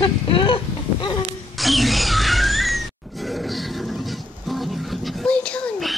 What are you telling me?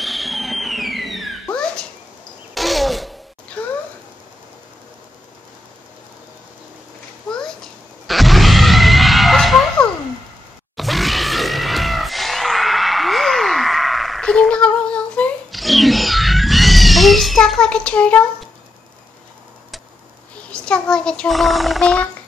What? Huh? What? What's wrong? Can you not roll over? Are you stuck like a turtle? Are you stuck like a turtle on your back?